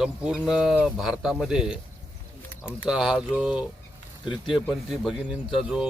संपूर्ण भारतामध्ये आमचा हा जो तृतीयपंथी भगिनींचा जो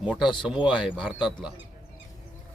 मोठा समूह आहे भारतातला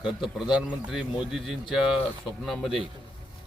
खरं तर प्रधानमंत्री मोदीजींच्या स्वप्नामध्ये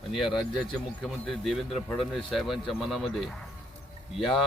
आणि या राज्याचे मुख्यमंत्री देवेंद्र फडणवीस साहेबांच्या मनामध्ये या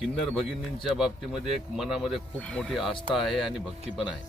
किन्नर भगिनींच्या बाबतीमध्ये एक मनामध्ये खूप मोठी आस्था आहे आणि भक्ती पण आहे.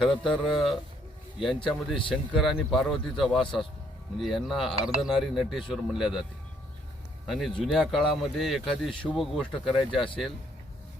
खरं तर यांच्यामध्ये शंकर आणि पार्वतीचा वास असतो. म्हणजे यांना अर्धनारी नटेश्वर म्हणल्या जाते. आणि जुन्या काळामध्ये एखादी शुभ गोष्ट करायची असेल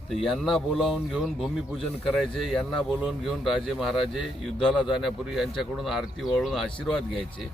तर यांना बोलावून घेऊन भूमिपूजन करायचे यांना बोलावून घेऊन राजे महाराजे युद्धाला जाण्यापूर्वी यांच्याकडून आरती वळून आशीर्वाद घ्यायचे.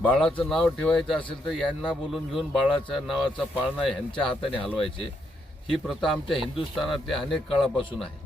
बाळाचं नाव ठेवायचं असेल तर यांना बोलून घेऊन बाळाच्या नावाचा पाळणा ह्यांच्या हाताने हलवायचे. ही प्रथा आमच्या हिंदुस्थानातल्या अनेक काळापासून आहे.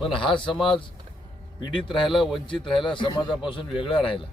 पण हा समाज पीडित राहिला वंचित राहिला समाजापासून वेगळा राहिला.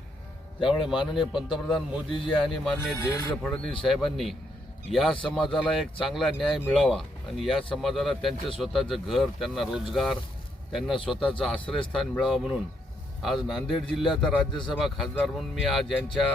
त्यामुळे माननीय पंतप्रधान मोदीजी आणि माननीय देवेंद्र फडणवीस साहेबांनी या समाजाला एक चांगला न्याय मिळावा आणि या समाजाला त्यांचं स्वतःचं घर त्यांना रोजगार त्यांना स्वतःचं आश्रयस्थान मिळावं म्हणून. आज नांदेड जिल्ह्याचा राज्यसभा खासदार म्हणून मी आज यांच्या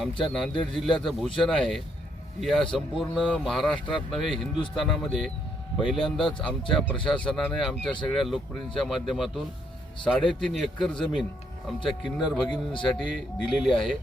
आमच्या नांदेड जिल्ह्याचं भूषण आहे. या संपूर्ण महाराष्ट्रात नव्हे हिंदुस्थानामध्ये पहिल्यांदाच आमच्या प्रशासनाने आमच्या सगळ्या लोकप्रियच्या माध्यमातून साडेतीन एकर जमीन आमच्या किन्नर भगिनींसाठी दिलेली आहे.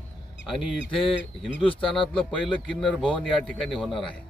आणि इथे हिंदुस्थानातलं पहिलं किन्नर भवन या ठिकाणी होणार आहे.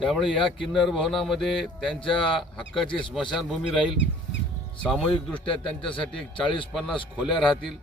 त्यामुळे या किन्नर भवनामध्ये त्यांच्या हक्काची स्मशानभूमी राहील. सामूहिकदृष्ट्या त्यांच्यासाठी एक चाळीस पन्नास खोल्या राहतील.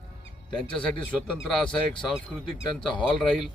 त्यांच्यासाठी स्वतंत्र असा एक सांस्कृतिक त्यांचा हॉल राहील.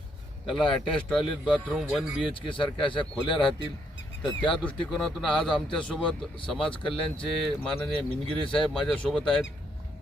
त्याला attach toilet bathroom one B H K सारख्या अशा खोल्या राहतील. तर त्या दृष्टिकोनातून आज आमच्यासोबत समाज कल्याणचे माननीय मिनगिरे साहेब माझ्यासोबत आहेत.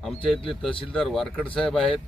आमच्या इथले तहसीलदार वारकड साहेब आहेत.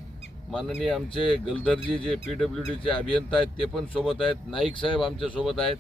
माननीय आमचे गलदरजी जे पी डब्ल्यू डीचे अभियंता आहेत ते पण सोबत आहेत. नाईक साहेब आमच्यासोबत आहेत.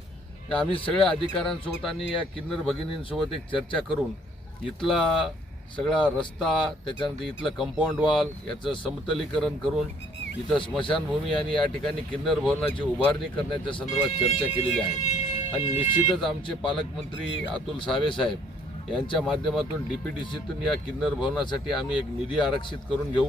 तर आम्ही सगळ्या अधिकाऱ्यांसोबत आणि या किन्नर भगिनींसोबत एक चर्चा करून इथला सगळा रस्ता त्याच्यानंतर इथलं कंपाऊंड वॉल याचं समतलीकरण करून इथं स्मशानभूमी आणि या ठिकाणी किन्नर भवनाची उभारणी करण्याच्या संदर्भात चर्चा केलेली आहे. आणि निश्चितच आमचे पालकमंत्री अतुल सावे साहेब यांच्या माध्यमातून डी पी डी सीतून या किन्नर भवनासाठी आम्ही एक निधी आरक्षित करून घेऊ.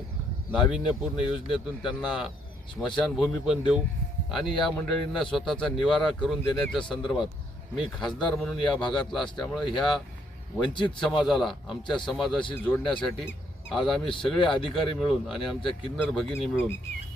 नाविन्यपूर्ण योजनेतून त्यांना स्मशानभूमी पण देऊ आणि या मंडळींना स्वतःचा निवारा करून देण्याच्या संदर्भात मी खासदार म्हणून या भागातला असल्यामुळे ह्या वंचित समाजाला आमच्या समाजाशी जोडण्यासाठी आज आम्ही सगळे अधिकारी मिळून आणि आमच्या किन्नर भगिनी मिळून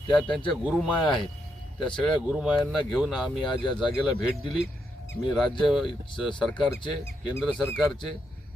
त्या त्यांच्या गुरुमाया आहेत. त्या सगळ्या गुरुमायांना घेऊन आम्ही आज या जागेला भेट दिली. मी राज्य स- सरकारचे केंद्र सरकारचे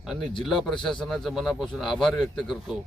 आणि जिल्हा प्रशासनाचं मनापासून आभार व्यक्त करतो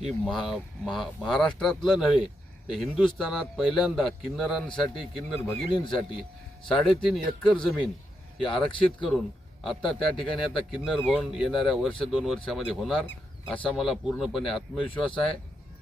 की महा महा महाराष्ट्रातलं नव्हे तर हिंदुस्थानात पहिल्यांदा किन्नरांसाठी किन्नर भगिनींसाठी साडेतीन एकर जमीन ही आरक्षित करून आता त्या ठिकाणी आता किन्नर भवन येणाऱ्या वर्ष दोन वर्षामध्ये होणार असा मला पूर्णपणे आत्मविश्वास आहे.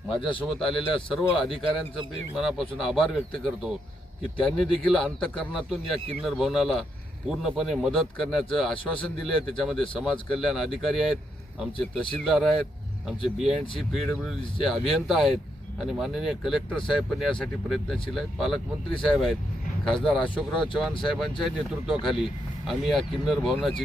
माझ्यासोबत आलेल्या सर्व अधिकाऱ्यांचं मी मनापासून आभार व्यक्त करतो की त्यांनी देखील अंतकरणातून या किन्नर भवनाला पूर्णपणे मदत करण्याचं आश्वासन दिले आहे त्याच्यामध्ये समाज कल्याण अधिकारी आहेत आमचे तहसीलदार आहेत आमचे B and C P W डीचे अभियंता आहेत आणि माननीय कलेक्टर साहेब पण यासाठी प्रयत्नशील आहेत. पालकमंत्री साहेब आहेत. खासदार अशोकराव चव्हाण साहेबांच्या नेतृत्वाखाली आम्ही या किन्नर भवनाची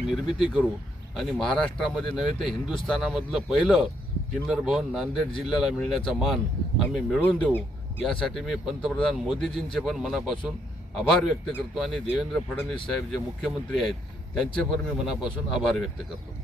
निर्मिती करू. आणि महाराष्ट्रामध्ये नव्हे ते हिंदुस्थानामधलं पहिलं किन्नर भवन नांदेड जिल्ह्याला मिळण्याचा मान आम्ही मिळवून देऊ. यासाठी मी पंतप्रधान मोदीजींचे पण मनापासून आभार व्यक्त करतो आणि देवेंद्र फडणवीस साहेब जे मुख्यमंत्री आहेत त्यांचे पण मी मनापासून आभार व्यक्त करतो.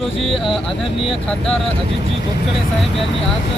रोजी आदरणीय खासदार अजितजी गोपचडे साहेब यांनी आज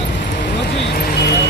रोजी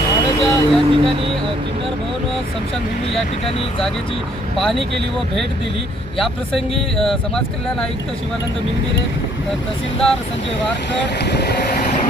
माडजा या ठिकाणी किन्नर भवन व स्मशानभूमी या ठिकाणी जागेची पाहणी केली व भेट दिली. या प्रसंगी समाज कल्याण आयुक्त शिवानंद मिंदिरे तहसीलदार संजय वारकर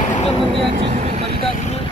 मुख्यमंत्र्यांची गुरु फरिदा गुरु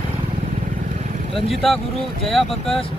रंजिता गुरु जया बकश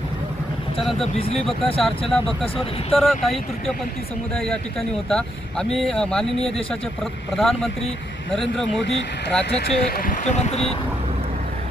त्यानंतर बिजली बकस अर्चना बकसवर व इतर काही तृतीयपंथी समुदाय या ठिकाणी होता. आम्ही माननीय देशाचे प्र प्रधानमंत्री नरेंद्र मोदी राज्याचे मुख्यमंत्री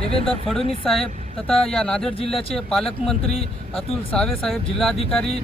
देवेंद्र फडणवीस साहेब तथा या नांदेड जिल्ह्याचे पालकमंत्री अतुल सावे साहेब जिल्हाधिकारी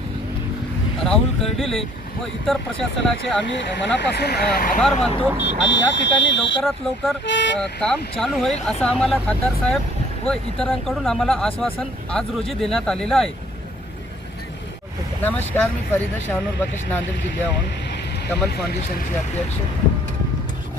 राहुल कर्डिले व इतर प्रशासनाचे आम्ही मनापासून आभार मानतो आणि या ठिकाणी लवकरात लवकर काम चालू होईल असं आम्हाला खासदार साहेब व इतरांकडून आम्हाला आश्वासन आज रोजी देण्यात आलेलं आहे. नमस्कार मी फरीदा शहानूर बकेश नांदेड जिल्ह्याहून कमल फाउंडेशनचे अध्यक्ष.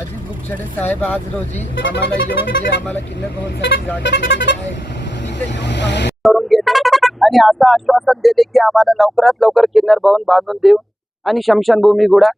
अजित गुपछडे साहेब आज रोजी आम्हाला येऊन जे आम्हाला किल्लर भवनसाठी जागा दिलेली आहे तिथे येऊन पाहणी करून गेले आणि असं आश्वासन दिले की आम्हाला लवकरात लवकर किन्नर भवन बांधून देऊ आणि शमशानभूमी गुडा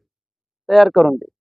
तयार करून देऊ